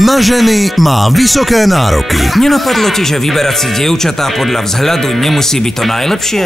Na ženy má vysoké nároky. Nenapadlo ti, že vyberať si dievčatá podľa vzhľadu nemusí byť to najlepšie?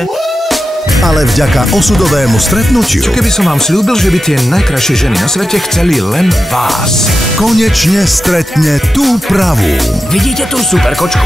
Ale vďaka osudovému stretnutiu Keby som vám slúbil, že by tie najkrajšie ženy na svete chceli len vás. konečne stretne tú pravú. Vidíte tú super kočku?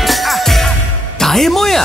Tá je moja.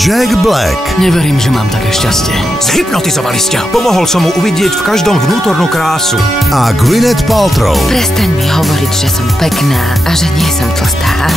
Jack Black Neverím, že mám také šťastie. Zhypnotizovali ste ho. Pomohol som mu uvidieť v každom vnútornú krásu. a Gwyneth Paltrow Prestaň mi hovoriť, že som pekná a že nie som tlstá.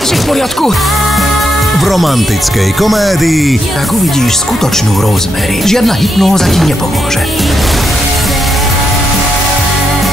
Si v poriadku? v romantickej komédii Tak uvidíš skutočnú Rosemary. Žiadna hypnóza ti nepomôže.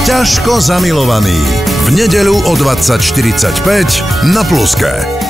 Ťažko zamilovaný. V nedeľu o 20.45 na Pluske.